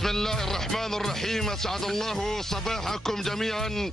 بسم الله الرحمن الرحيم. أسعد الله صباحكم جميعا.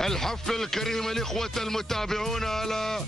الحفل الكريم الاخوه المتابعون على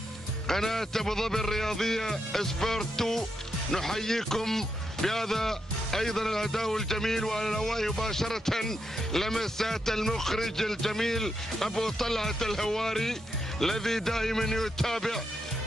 قناة أبو ظبي الرياضية سبورت نحييكم بهذا أيضا الأداء الجميل وعلى الهواء مباشرة لمسات المخرج الجميل أبو طلعة الهواري الذي دائما يتابع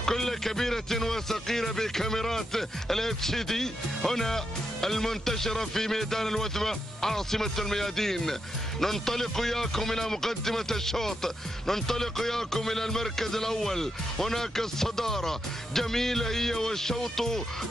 كل كبيرة وصغيرة بكاميرات الاتش دي هنا المنتشرة في ميدان الوثبة عاصمة الميادين. ننطلق إياكم إلى مقدمة الشوط. ننطلق إياكم إلى المركز الأول. هناك الصدارة جميلة هي والشوط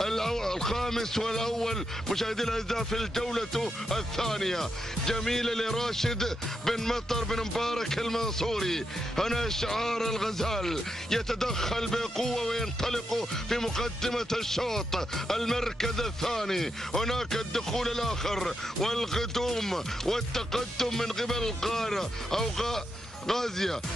الخامس والأول. مشاهدي الأعزاء في الجولة الثانية. جميلة لراشد بن مطر بن مبارك المنصوري. هنا شعار الغزال يتدخل بقوة وينطلق في مقدمة الشوط. المركز الثاني. هناك الدخول الآخر والقدوم والتقدم من قبل القارة أو غ... غازية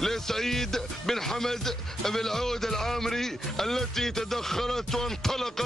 لسعيد بن حمد بن العامري التي تدخلت الثاني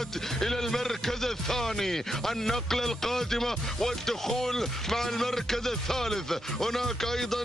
النقلة القادمة والدخول مع المركز الثالث. هناك أيضا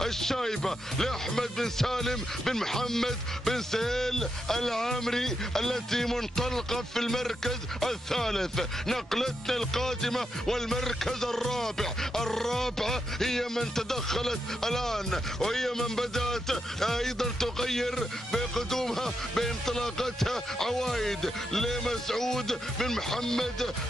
الشايبة لأحمد بن سالم بن محمد بن سهيل العامري التي منطلقة في المركز الثالث. نقلتنا القادمة والمركز الرابع. الرابعة هي من تدخلت الآن وهي من بدأت أيضا تغير بقدومها بانطلاقتها عوايد لمسعود بن محمد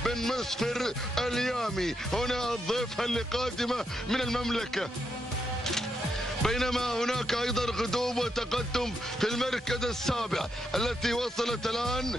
بن مسفر اليامي. هنا الضيفة اللي قادمة من المملكة. بينما هناك أيضا غدوم وتقدم في المركز السابع التي وصلت الآن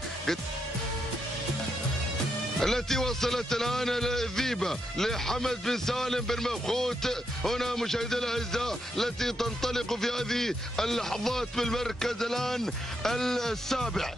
التي وصلت الآن الذيبه لحمد بن سالم بن مبخوت. هنا مشاهدي الأعزاء التي تنطلق في هذه اللحظات بالمركز الآن السابع.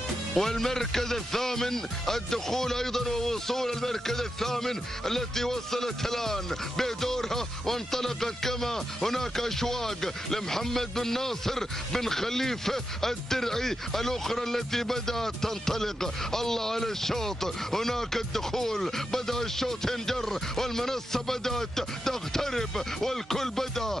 والمركز الثامن الدخول أيضا ووصول المركز الثامن التي وصلت الآن بدورها وانطلقت كما هناك أشواق لمحمد بن ناصر بن خليفة الدرعي الأخرى التي بدأت تنطلق. الله على الشوط. هناك الدخول. بدأ الشوط ينجر والمنصة بدأت تقترب والكل بدأ.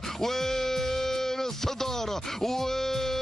وين الصدارة؟ وين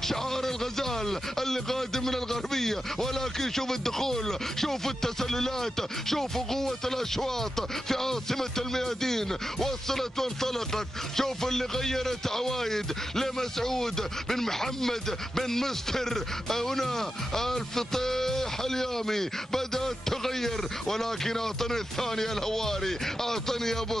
شعار الغزال اللي قادم من الغربية. ولكن شوف الدخول شوف التسللات شوف قوة الأشواط في عاصمة الميادين. وصلت وانطلقت. شوف اللي غيرت عوايد لمسعود بن محمد بن مستر. هنا الفطيح اليامي. بدأت تغير. ولكن أعطني الثانية الهواري. أعطني أبو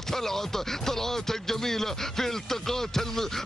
طلعت. طلعاتك جميلة في التقاط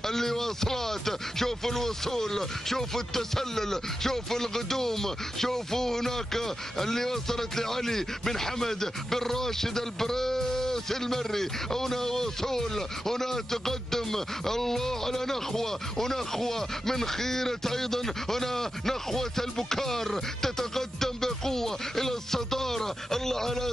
اللي وصلات شوف الوصول. شوفوا التسلل شوفوا القدوم شوفوا هناك اللي وصلت لعلي بن حمد بن راشد البريس المري. هنا وصول هنا تقدم. الله على نخوة ونخوة من خيرة أيضا. هنا نخوة البكار تتقدم بقوة إلى الصدارة. الله على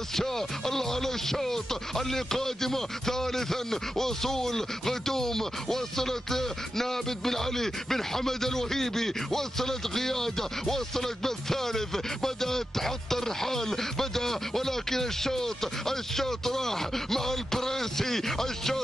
الشاء الله على الشوط. اللي قادمة ثالثا وصول قدوم. وصلت نابد بن علي بن حمد الوهيب التدريبي وصلت قيادة وصلت بالثالث. بدأت تحط الرحال بدأ ولكن الشوط الشوط راح مع البريسي الشوط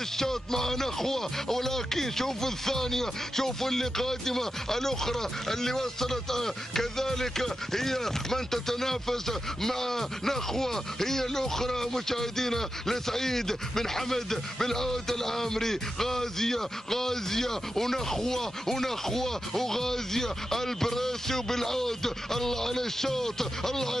الشوط مع نخوة ولكن شوفوا الثانية شوفوا اللي قادمة الأخرى اللي وصلت آه، كذلك هي من تتنافس مع نخوة هي الأخرى مشاهدينا لسعيد بن حمد بن عود العامري غازية غازية ونخوة ونخوة وغازية البريسي وبالعود الله على الشوط الله على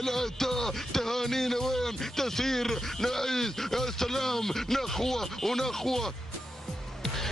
الأداء تهانينا وين؟ تسير نعيش. يا سلام نخوة ونخوة.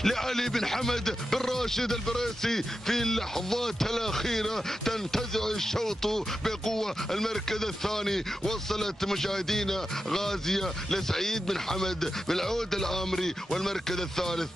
لعلي بن حمد بن راشد البريسي في اللحظات الأخيرة تنتزع الشوط بقوة المركز الثاني. وصلت مشاهدينا غازية لسعيد بن حمد بالعود الآمري والمركز الثالث.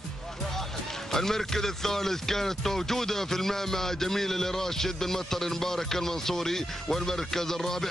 المركز الثالث كانت موجودة في الماء جميلة لراشد بن مطر مبارك المنصوري والمركز الرابع.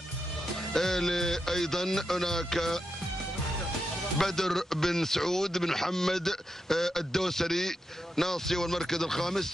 أيضا هناك بدر بن سعود بن محمد آه، الدوسري ناصي والمركز الخامس.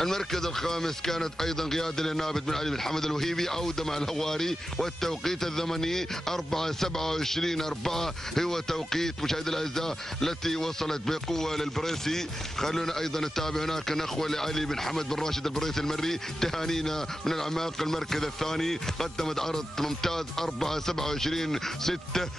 المركز الخامس كانت أيضا قياده للنابت بن علي بن حمد الوهيبي عودة مع الهواري والتوقيت الزمني 4 27 4 هو توقيت مشاهدي الأعزاء التي وصلت بقوة للبريسي. خلونا أيضا نتابع هناك نخوة لعلي بن حمد بن راشد البريسي المري تهانينا من الأعماق المركز الثاني. قدمت عرض ممتاز 4 27 6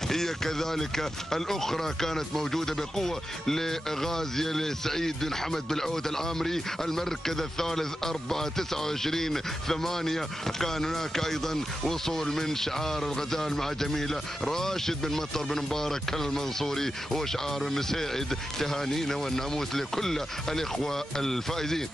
هي كذلك الأخرى كانت موجودة بقوة لغازيه لسعيد بن حمد بالعود العامري. المركز الثالث 4 29 8 كان هناك أيضا وصول من شعار الغزال مع جميلة. راشد بن مطر بن مبارك المنصوري وشعار مساعد تهانينا والناموس لكل الإخوة الفائزين.